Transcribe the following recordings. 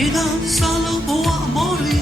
နေ့ကစားလို့ဘဝအမောတွေ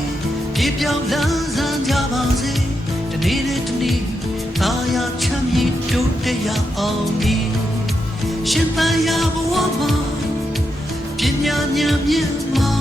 ပြေပြောင်းလန်းဆန်းကြပါစေဒီနေ့နဲ့ဒီနေ့သာယာချမ်းမြေ့တိုးတက်ရအောင်ဒီရှင်သာယာဘဝမှာပညာဉာဏ်မြင့်မှာ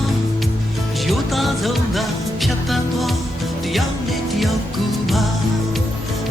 ရိုးသားဆုံးသာဖြတ်တန်းသွားတရားနဲ့တရားကူပါ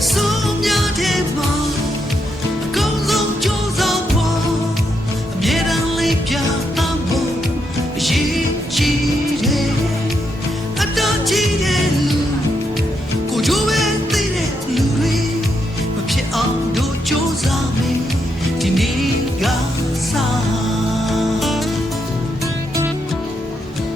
အစိုးများတဲ့မှာ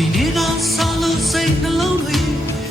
ဒီနေ့ကဆောင်းလို့စိတ်နှလုံးတွေ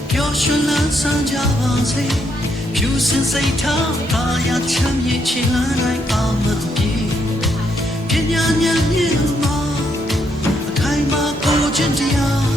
ပျော်ရွှင်လန်းဆန်းကြပါစေဖြူစင်စိတ်ထားပါရချမ်းမြေ့ချင်လန်းတိုင်းအောင်မပြေပညာဉာဏ်မြင့်မှာအခိုင်မာကိုခြင်းတရား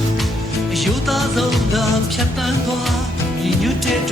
အယုသားဆုံးသာဖြတ်တန်းသွားညီညွတ်တဲ့